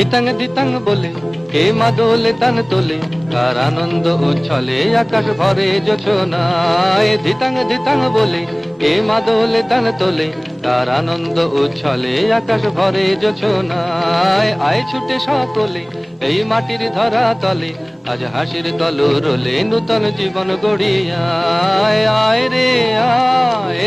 ধিতাং ধিতাং বলে কে মা দোলে তান তোলে কার আনন্দ উচ্ছলে আকাশ ভরে যোছনায় ধিতাং ধিতাং বলে কে মা দোলে তান তোলে কার আনন্দ উচ্ছলে আকাশ ভরে যোছনায় আয় ছুটে সকলে, এই মাটির ধরা তলে, আজ হাসির কলরলে নূতন জীবন গড়িয়ায়। আয় রে, আয়,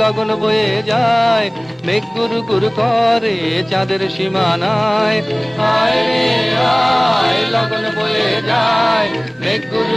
লগন বয়ে যায়, মেঘ গুরু গুরু করে চাঁদের সীমানায়।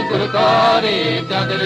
গুরু করে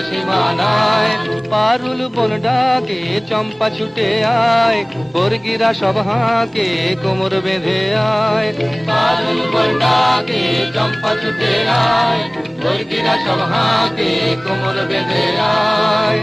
সীমানায় পারুল বন ডাকে, চম্পা ছুটে আয়, বর্গিরা সব হাঁকে, কোমর বেঁধে আয়। পারুল বন ডাকে, চম্পা ছুটে আয়, বর্গিরা সব হাঁকে, কোমর বেঁধে আয়।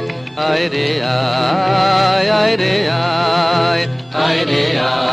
আয় রে আয় আয় রে আয় আয় রে আয়।